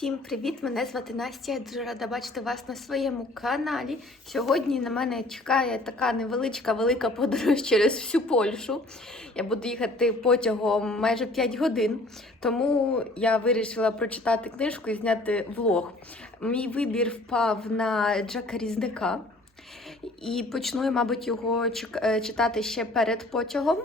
Всім привіт! Мене звати Настя. Я дуже рада бачити вас на своєму каналі. Сьогодні на мене чекає така невеличка велика подорож через всю Польщу. Я буду їхати потягом майже 5 годин, тому я вирішила прочитати книжку і зняти влог. Мій вибір впав на Джака Різника, і почну я, мабуть, його е, читати ще перед потягом.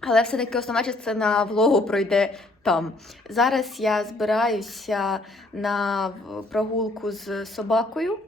Але все-таки основна частина влогу пройде там. Зараз я збираюся на прогулку з собакою,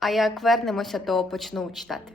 а як вернемося, то почну читати.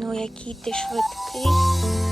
Ну, який ти швидкий.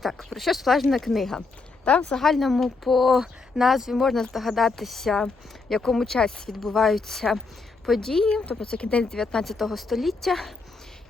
Так, про що сплажена книга? Там в загальному по назві можна здогадатися, в якому часі відбуваються події, тобто це кінець 19 століття.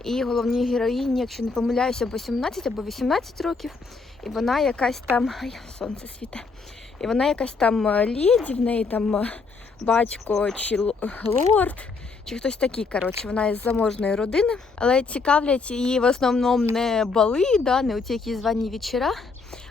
І головній героїні, якщо не помиляюся, або 17, або 18 років. І вона якась там. Ай, сонце світе. І вона якась там е, леді, в неї там е, батько чи лорд, чи хтось такий. Коротше, вона із заможної родини. Але цікавлять її в основному не бали, да, не оці якісь звані вечора.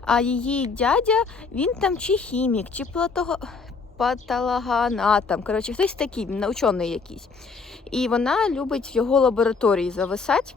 А її дядя, він там чи хімік, чи платого. Патологоанатом, коротше, хтось такий, він учений якийсь. І вона любить в його лабораторії зависати.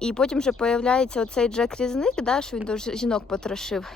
І потім вже появляється оцей Джек Різник, да, що він до жінок потрошив.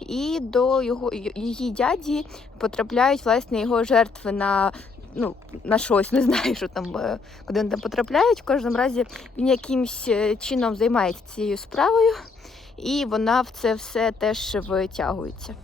І до його, її дяді потрапляють власне його жертви на, ну, на щось, не знаю, що там, е, куди вони там потрапляють. В кожному разі він якимсь е, чином займається цією справою, і вона в це все теж витягується.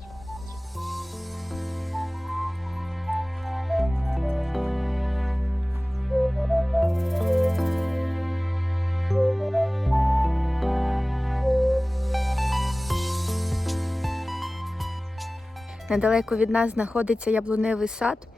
Недалеко від нас знаходиться яблуневий сад.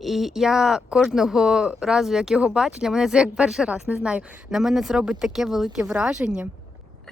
І я кожного разу, як його бачу, для мене це як перший раз, не знаю. На мене зробить таке велике враження.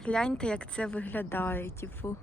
Гляньте, як це виглядає. Типу,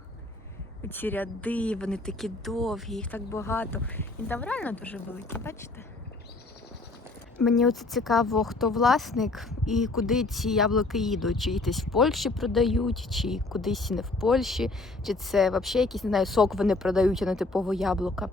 ці ряди, вони такі довгі, їх так багато. І там реально дуже великі, бачите? Мені оце цікаво, хто власник і куди ці яблуки їдуть. Чи десь в Польщі продають, чи кудись не в Польщі, чи це взагалі якийсь, не знаю, сок вони продають, а не типово яблука.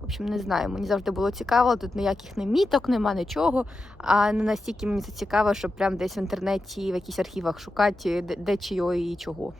В общем, не знаю. Мені завжди було цікаво, тут ніяких не міток, нема нічого. А не настільки мені це цікаво, щоб прям десь в інтернеті, в якихось архівах шукати, де, де чого і чого.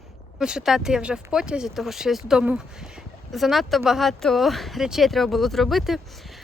Читати я вже в потязі, тому що з дому занадто багато речей треба було зробити.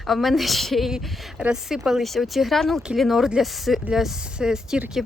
А в мене ще й розсипалися оці гранулки лінор для, для стірки.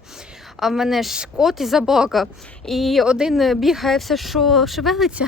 А в мене ж кот і собака. І один бігає все, що шевелиться,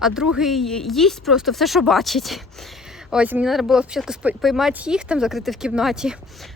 а другий їсть просто все, що бачить. Ось мені треба було спочатку поймати їх, там закрити в кімнаті,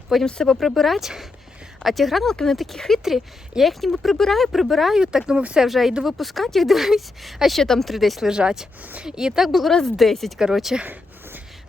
потім все поприбирати. А ті гранулки вони такі хитрі. Я їх ніби прибираю, прибираю, так думаю, все вже йду випускати їх, дивлюсь, а ще там три десь лежать. І так було раз 10, коротше.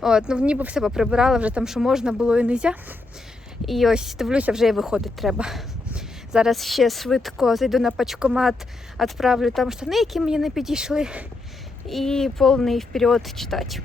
От, ну ніби все поприбирала, вже там, що можна було і нельзя. І ось дивлюся, вже і виходить треба. Зараз ще швидко зайду на пачкомат, відправлю там штани, які мені не підійшли, і повний вперед читати.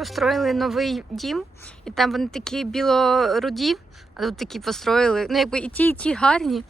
Построїли новий дім, і там вони такі білоруді, а тут такі построїли. Ну, якби і ті, і ті гарні,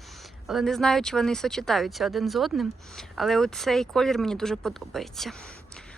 але не знаю, чи вони сочетаються один з одним. Але оцей колір мені дуже подобається.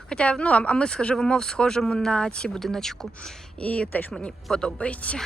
Хоча, ну, а ми живемо в схожому на ці будиночку. І теж мені подобається.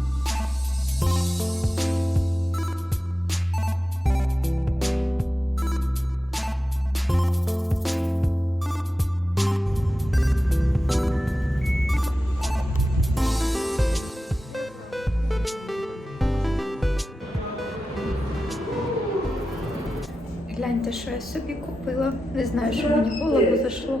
Гляньте, що я собі купила. Не знаю, що мені голову зайшло.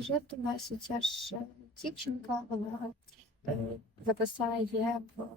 Е, По сюжету у нас ця ж е, дівчинка, вона е, записає в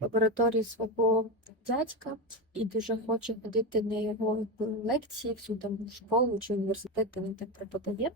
лабораторії свого дядька і дуже хоче ходити на його лекції, всю там школу чи університет, де він так преподає.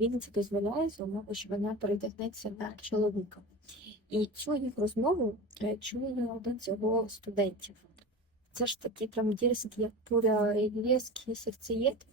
Він це дозволяє за умови, що вона перетягнеться на чоловіка. І цю їх розмову е, чує один з його студентів. Це ж такий прям дірсик, як пуря ілєвський серцеєд.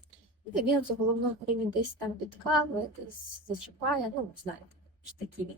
І він за головного героїню десь там підкавує, десь зачіпає, ну, знаєте, ж такий він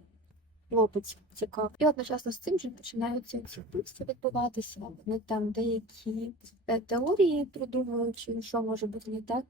хлопець цікавий. І одночасно з цим же починаються ці вбивства відбуватися. Вони там деякі е, теорії придумують, що може бути не так,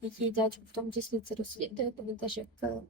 які дядько в тому числі це розслідує, бо він теж як е,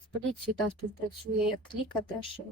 з поліцією там співпрацює як лікар, теж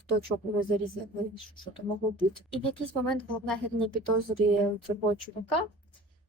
хто чого зарізали, що, що то могло бути. І в якийсь момент головна героїня підозрює цього чувака.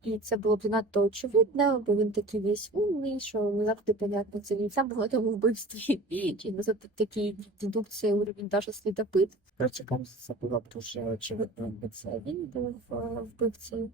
І це було б занадто очевидно, бо він такий весь умний, що не завжди понятно, це він сам на тому вбивстві, чи не за такий дедукція уровень даже слідопит. Коротше, це було б дуже очевидно, якби це він був е, вбивцею.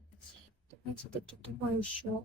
Тому я все-таки думаю, що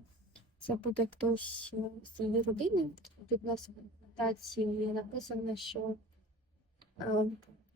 це буде хтось е, з її родини. У нас в документації написано, що е,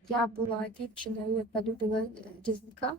я була дівчиною, яка любила різника.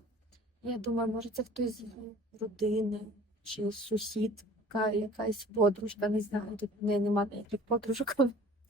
Я думаю, може це хтось з родини чи сусідка, якась подружка, не знаю, тут в неї немає ніяких подружок.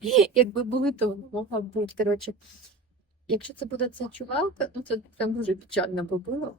Якби були, то могла бути. Коротше, якщо це буде ця чувалка, ну це прям дуже печально би було.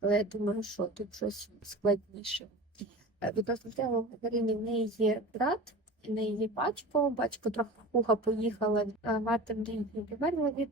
Але я думаю, що тут щось складніше. Е, Відносно в неї є брат, неї є батько. Батько трохи хуга поїхала, мати неї померла від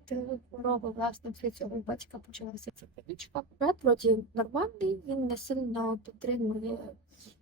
хвороби. Власне, після цього у батька почалася ця панічка. Брат вроді нормальний, він не сильно підтримує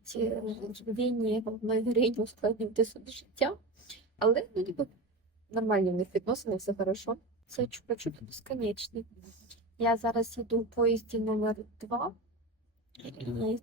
ці війні головної героїні ускладнювати собі життя. Але ну, ніби нормальні в них відносини, все хорошо. Це чупа-чуп безконечний. Я зараз їду в поїзді номер 2 і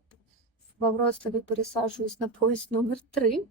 в Вроцлаві пересаджуюсь на поїзд номер 3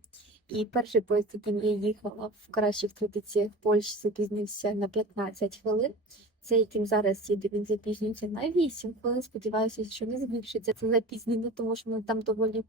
І перший поїзд, яким я їхала в кращих традиціях Польщі, запізнився на 15 хвилин. Цей, яким зараз їде, він запізнюється на 8 хвилин. Сподіваюся, що не збільшиться це запізнення, тому що там доволі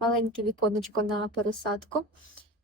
маленьке віконечко на пересадку.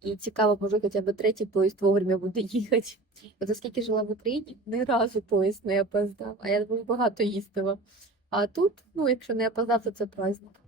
І цікаво, може хоча б третій поїзд вовремя буде їхати. От оскільки жила в Україні, ні разу поїзд не опоздав, а я дуже багато їздила. А тут, ну, якщо не опоздав, то це праздник.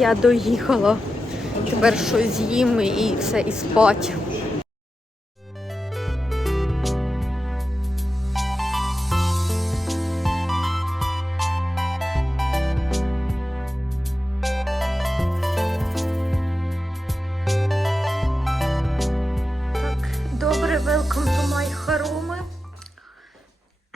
Я доїхала. Тепер щось з'їм і все, і спать.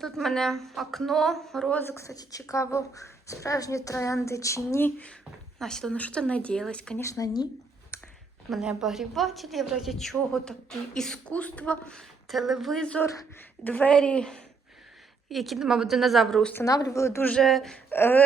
Тут в мене окно, рози, кстати, цікаво, справжні троянди чи ні. Настя, на що ти надіялась? Звісно, ні. Мене обогрівателі, вроді чого, такі іскусство, телевізор, двері, які, мабуть, динозаври устанавливали, дуже е,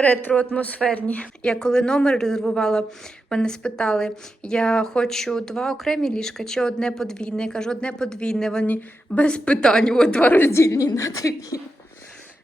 ретро-атмосферні. Я коли номер резервувала, мене спитали, я хочу два окремі ліжка чи одне подвійне. Я кажу, одне подвійне, вони без питань, два роздільні на дві.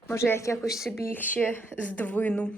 Може, я якось собі їх ще здвину.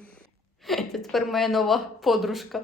Це тепер моя нова подружка.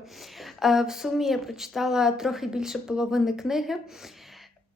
Е, В сумі я прочитала трохи більше половини книги.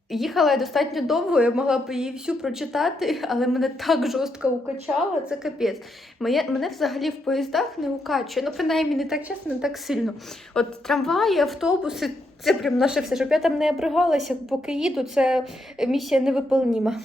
Їхала я достатньо довго, я могла б її всю прочитати, але мене так жорстко укачало, це капець. Моє, мене взагалі в поїздах не укачує, ну принаймні не так часто, не так сильно. От трамваї, автобуси, це прям наше все. Щоб я там не обригалася, поки їду, це місія невиполніма.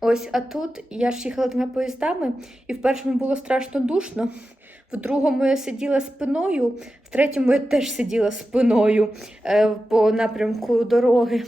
Ось, а тут я ж їхала двома поїздами, і в першому було страшно душно. В другому я сиділа спиною, в третьому я теж сиділа спиною е, по напрямку дороги.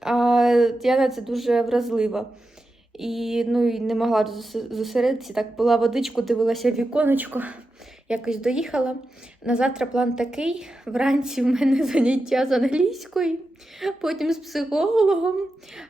А я на це дуже вразлива. І ну, і не могла зосередитися. Так пила водичку, дивилася в віконечко, якось доїхала. На завтра план такий: вранці в мене заняття з англійської, потім з психологом.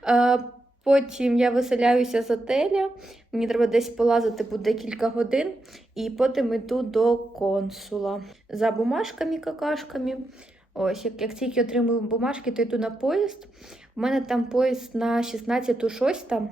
А потім я виселяюся з отеля. Мені треба десь полазити буде кілька годин, і потім йду до консула за бумажками, какашками. Ось, як, як тільки отримую бумажки, то йду на поїзд. У мене там поїзд на 16 щось там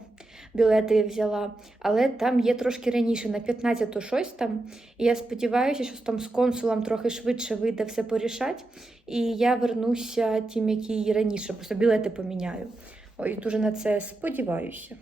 білети я взяла, але там є трошки раніше, на 15 щось там. І я сподіваюся, що там з консулом трохи швидше вийде все порішати. І я вернуся тим, який раніше, просто білети поміняю. Ой, дуже на це сподіваюся.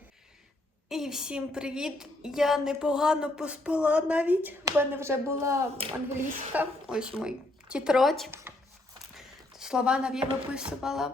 І всім привіт! Я непогано поспала навіть. У мене вже була англійська. Ось мій тетрадь. Слова нові виписувала.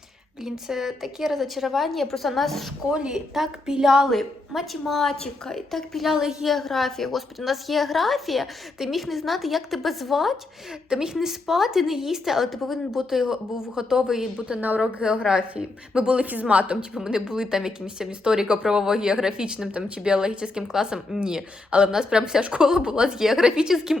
Блін, це таке розочарування. Просто нас в школі так піляли математика, і так піляли географія. Господи, у нас географія, ти міг не знати, як тебе звати, ти міг не спати, не їсти, але ти повинен бути був готовий бути на урок географії. Ми були фізматом, типу, ми не були там якимось історико-правово-географічним там, чи біологічним класом. Ні. Але в нас прям вся школа була з географічним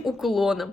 уклоном.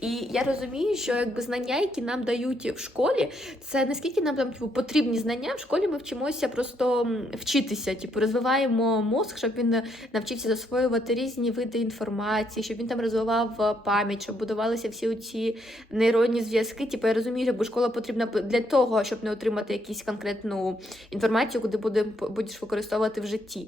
І я розумію, що якби знання, які нам дають в школі, це наскільки нам там типу, потрібні знання. В школі ми вчимося просто вчитися, типу, розвиваємо мозк, щоб він навчився засвоювати різні види інформації, щоб він там розвивав е, пам'ять, щоб будувалися всі ці нейронні зв'язки. Типу, я розумію, що школа потрібна для того, щоб не отримати якусь конкретну інформацію, куди буде, будеш використовувати в житті.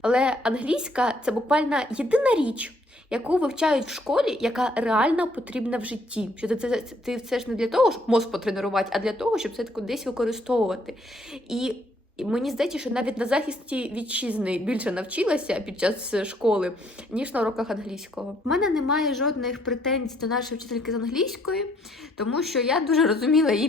Але англійська це буквально єдина річ. Яку вивчають в школі, яка реально потрібна в житті. Що ти це, ти це ж не для того, щоб мозк потренувати, а для того, щоб це десь використовувати. І і мені здається, що навіть на захисті вітчизни більше навчилася під час школи, ніж на уроках англійського. У мене немає жодних претензій до нашої вчительки з англійської, тому що я дуже розуміла її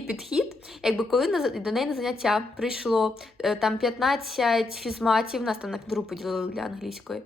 підхід. Якби коли на до неї на заняття прийшло е, там 15 фізматів, нас там на підгрупи ділили для англійської,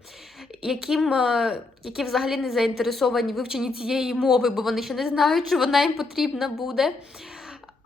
яким, е, які взагалі не заінтересовані вивченні цієї мови, бо вони ще не знають, що вона їм потрібна буде.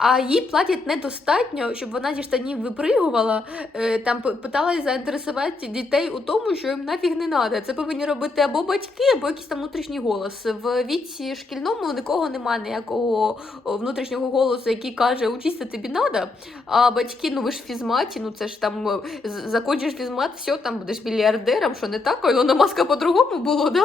А їй платять недостатньо, щоб вона зі штанів випригувала, е, там п- питалась заінтересувати дітей у тому, що їм нафіг не треба. Це повинні робити або батьки, або якийсь там внутрішній голос. В віці шкільному нікого немає ніякого внутрішнього голосу, який каже, учися тобі треба. А батьки, ну ви ж фізматі, ну це ж там закончиш фізмат, все, там будеш мільярдером, що не так, а Ілона Маска по-другому було, да?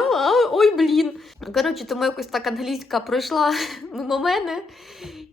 А, ой, блін. Коротше, тому якось так англійська пройшла мимо мене.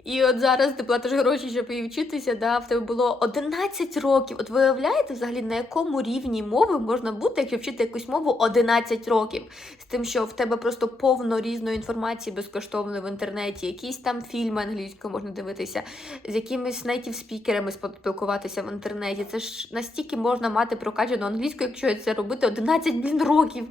І от зараз ти платиш гроші, щоб її вчитися, да, в тебе було 11 років. От ви уявляєте взагалі, на якому рівні мови можна бути, якщо вчити якусь мову 11 років? З тим, що в тебе просто повно різної інформації безкоштовної в інтернеті, якісь там фільми англійською можна дивитися, з якимись нейтів спікерами спілкуватися в інтернеті. Це ж настільки можна мати прокачану англійську, якщо це робити 11 блін років.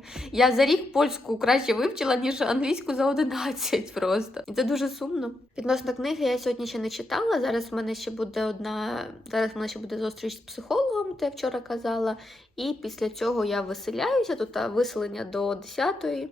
Я за рік польську краще вивчила, ніж англійську за 11 просто. І це дуже сумно. Відносно книги я сьогодні ще не читала. Зараз в мене ще буде одна. Зараз в мене ще буде зустріч з психологом, то я вчора казала. І після цього я виселяюся. Тут виселення до 10-ї.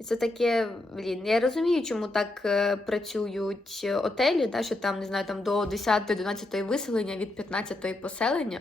І це таке, блін, я розумію, чому так е, працюють отелі, да, що там, не знаю, там до 10-11 виселення від 15 поселення,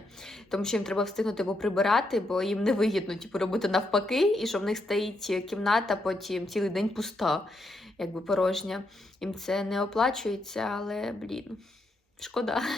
тому що їм треба встигнути або прибирати, бо їм не вигідно типу, робити навпаки, і що в них стоїть кімната, потім цілий день пуста, якби порожня. Їм це не оплачується, але блін, шкода.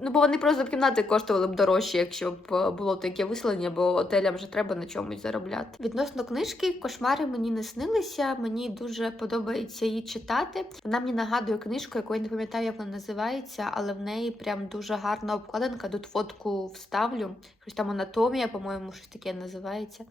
Ну, бо вони просто б кімнати коштували б дорожче, якщо б е, було таке виселення, бо отелям вже треба на чомусь заробляти. Відносно книжки, кошмари мені не снилися. Мені дуже подобається її читати. Вона мені нагадує книжку, яку я не пам'ятаю, як вона називається, але в неї прям дуже гарна обкладинка. Тут фотку вставлю. Щось там анатомія, по-моєму, щось таке називається.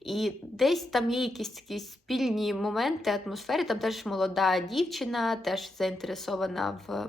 І десь там є якісь такі спільні моменти атмосфери. Там теж молода дівчина, теж заінтересована в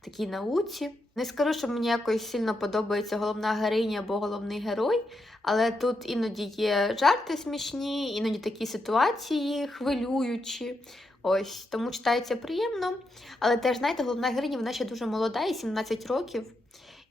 такій науці. Не скажу, що мені якось сильно подобається головна героїня або головний герой, але тут іноді є жарти смішні, іноді такі ситуації хвилюючі. Ось тому читається приємно. Але теж, знаєте, головна героїня, вона ще дуже молода, їй 17 років.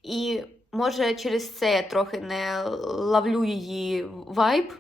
І може через це я трохи не ловлю її вайб.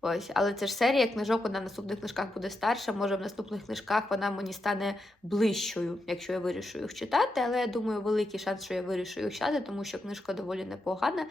Ось, але це ж серія книжок, вона в наступних книжках буде старша. Може, в наступних книжках вона мені стане ближчою, якщо я вирішу їх читати. Але я думаю, великий шанс, що я вирішу їх читати, тому що книжка доволі непогана.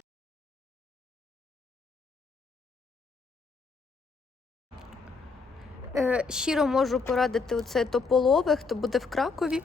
Е, Щиро можу порадити оце тополове, хто буде в Кракові.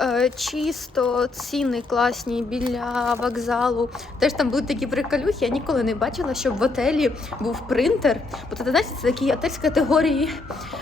Е, Чисто, ціни класні біля вокзалу. Теж там були такі приколюхи. Я ніколи не бачила, щоб в готелі був принтер. Бо це, знаєте, це такі готель з категорії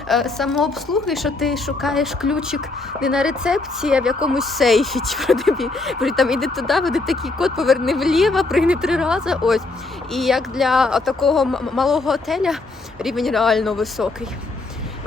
е, самообслуги, що ти шукаєш ключик не на рецепції, а в якомусь сейфі. Типу, тобі кажуть, там іди туди, веди такий код, поверни вліво, пригни три рази. Ось. І як для такого малого готеля рівень реально високий.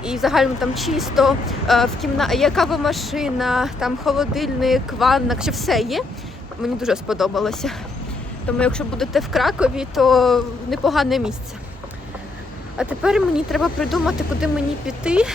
І взагалі там чисто, е, в кімна... є кавомашина, там холодильник, ванна, що все є. Мені дуже сподобалося. Тому якщо будете в Кракові, то непогане місце. А тепер мені треба придумати, куди мені піти.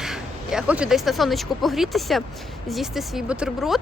Я хочу десь на сонечку погрітися, з'їсти свій бутерброд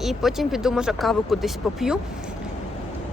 і потім піду, може, каву кудись поп'ю.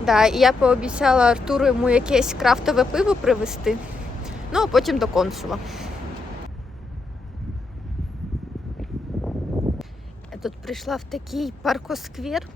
Да, і я пообіцяла Артуру йому якесь крафтове пиво привезти. Ну, а потім до консула. Тут прийшла в такий паркосквер,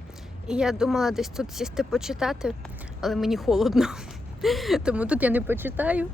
і я думала десь тут сісти почитати, але мені холодно. Тому тут я не почитаю.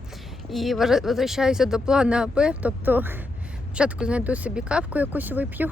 І возвращаюся до плана Б, тобто спочатку знайду собі кавку якусь вип'ю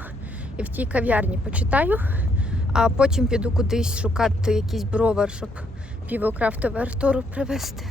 і в тій кав'ярні почитаю, а потім піду кудись шукати якийсь бровар, щоб піво крафтове Артуру привезти.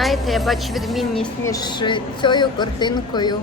Знаєте, я бачу відмінність між цією картинкою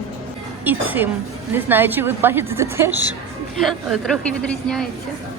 і цим. Не знаю, чи ви бачите це теж, але трохи відрізняється.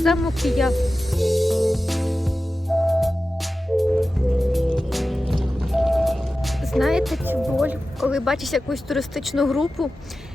Замок, і я. Знаєте цю боль, коли бачиш якусь туристичну групу,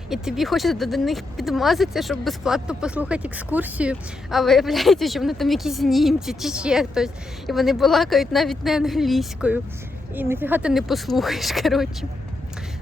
і тобі хочеться до них підмазатися, щоб безплатно послухати екскурсію, а виявляється, що вони там якісь німці чи ще хтось, і вони балакають навіть не англійською. І ніфіга ти не послухаєш, коротше.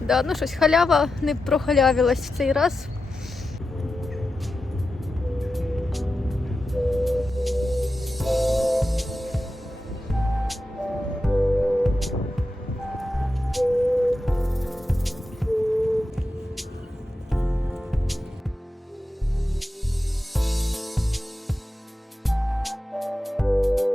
Да, ну щось халява не прохалявилась в цей раз.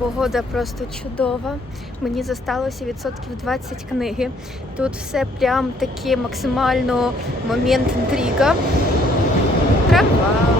Погода просто чудова. Мені зосталося відсотків 20 книги. Тут все прям таке максимально момент інтрига. Трава.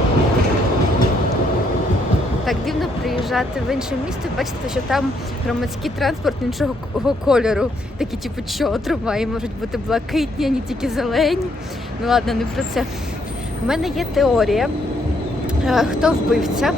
Так дивно приїжджати в інше місто і бачити, що там громадський транспорт іншого кольору. Такі, типу, що трамваї можуть бути блакитні, а не тільки зелені. Ну ладно, не про це. У мене є теорія, е, хто вбивця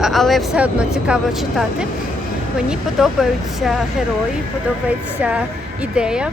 але все одно цікаво читати. Мені подобаються герої, подобається ідея.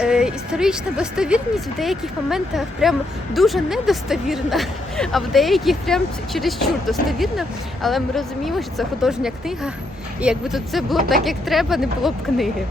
Е, історична достовірність в деяких моментах прям дуже недостовірна, а в деяких прям чересчур достовірна. Але ми розуміємо, що це художня книга, і якби тут це було так, як треба, не було б книги.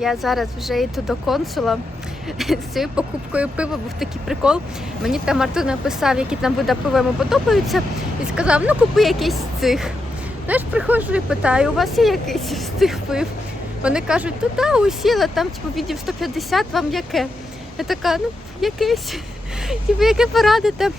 Я зараз вже йду до консула. З цією покупкою пива був такий прикол. Мені там Артур написав, які там вида пива йому подобаються, і сказав, ну купи якийсь з цих. Знаєш, приходжу і питаю, у вас є якийсь з цих пив? Вони кажуть, ну да, усі, але там типу, відів 150, вам яке? Я така, ну, якесь. Типу, яке порадите?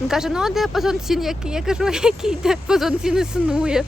Він каже, ну а діапазон цін який? Я кажу, а який діапазон цін існує?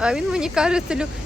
А він мені каже,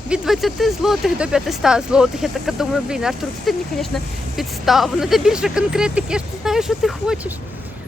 від 20 злотих до 500 злотих. Я така думаю, блін, Артур, ти мені, звісно, підстав. Надо більше конкретики, я ж не знаю, що ти хочеш.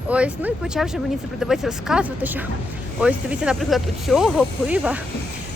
Ось, ну і почав же мені це продавець розказувати, що ось дивіться, наприклад, у цього пива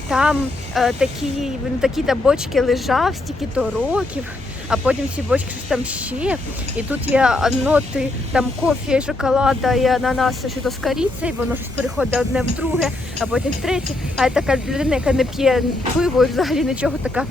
там е, такі, такі та бочки лежав стільки то років, а потім ці бочки щось там ще. І тут є ноти там кофе, шоколада і ананаса, що то з корицею, воно щось переходить одне в друге, а потім в третє. А я така людина, яка не п'є пиво і взагалі нічого така.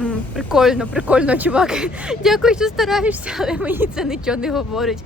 «М, Прикольно, прикольно, чувак. Дякую, що стараєшся, але мені це нічого не говорить.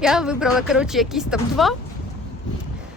Я вибрала, коротше, якісь там два.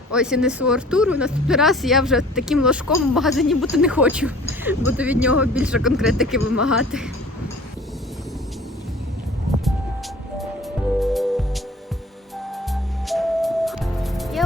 Ось я несу Артуру. Наступний раз я вже таким ложком в магазині бути не хочу. Буду від нього більше конкретики вимагати.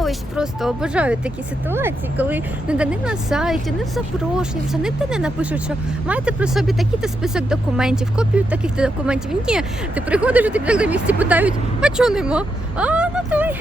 Я просто обожаю такі ситуації, коли не не на сайті, не в запрошенні, все ніде не напишуть, що маєте при собі такий-то список документів, копію таких-то документів. Ні, ти приходиш, і тебе на місці питають, а чого нема? А, ну той.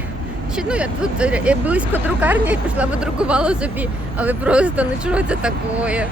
Ще, ну я тут я близько друкарні, я пішла, видрукувала собі, але просто ну чого це таке?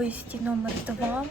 Поїзді номер 2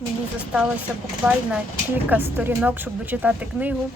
Мені зосталося буквально кілька сторінок, щоб дочитати книгу.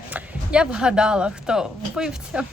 Я вгадала, хто вбивця.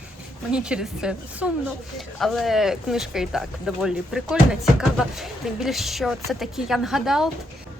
Мені через це сумно, але книжка і так доволі прикольна, цікава. Тим більше, що це такий янгадалт.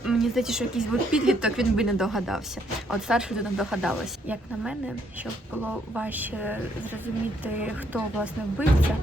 Мені здається, що якийсь був підліток, він би не догадався. А от старша людина догадалась. Як на мене, щоб було важче зрозуміти, хто власне вбивця,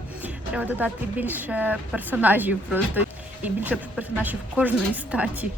треба додати більше персонажів просто і більше персонажів кожної статі,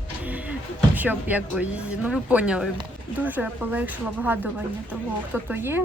щоб якось, ну ви поняли. Дуже полегшило вгадування того, хто то є.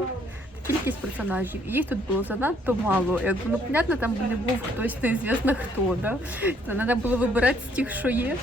Кількість персонажів. Їх тут було занадто мало. Як ну понятно, там не був хтось неізвісно хто, да? Треба було вибирати з тих, що є.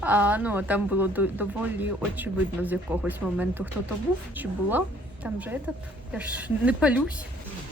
А ну там було доволі очевидно з якогось моменту, хто то був чи була. Там же этот, я ж не палюсь.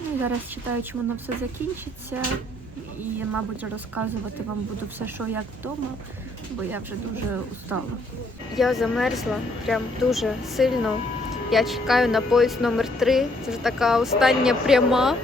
Ну, зараз читаю, чим воно все закінчиться. І, мабуть, розказувати вам буду все, що як вдома, бо я вже дуже устала. Я замерзла прям дуже сильно. Я чекаю на поїзд номер 3 Це вже така остання пряма.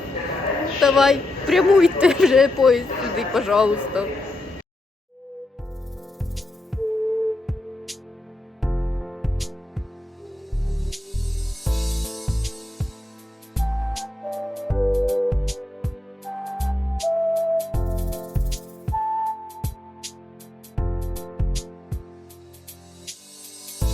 Давай, прямуйте вже поїзд сюди, пожалуйста.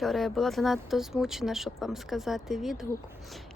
Вчора я була занадто змучена, щоб вам сказати відгук.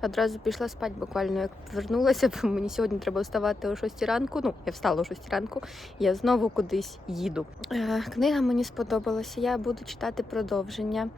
Я одразу пішла спати, буквально як повернулася, бо мені сьогодні треба вставати о 6 ранку. Ну, я встала о 6 ранку, я знову кудись їду. Е, Книга мені сподобалася. Я буду читати продовження.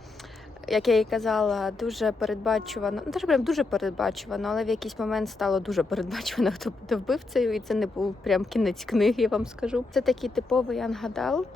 Як я і казала, дуже передбачувано, не те, що прям дуже передбачувано, але в якийсь момент стало дуже передбачувано, хто буде вбивцею, і це не був прям кінець книги, я вам скажу. Це такий типовий ангадал.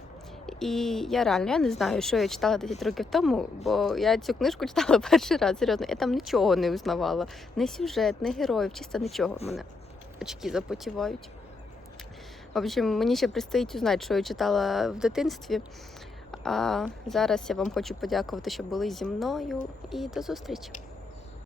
І я реально я не знаю, що я читала 10 років тому, бо я цю книжку читала перший раз. Серйозно, я там нічого не узнавала. Ні сюжет, ні героїв, чисто нічого. У мене очки запотівають. В общем, мені ще предстоїть узнати, що я читала в дитинстві. А зараз я вам хочу подякувати, що були зі мною, і до зустрічі!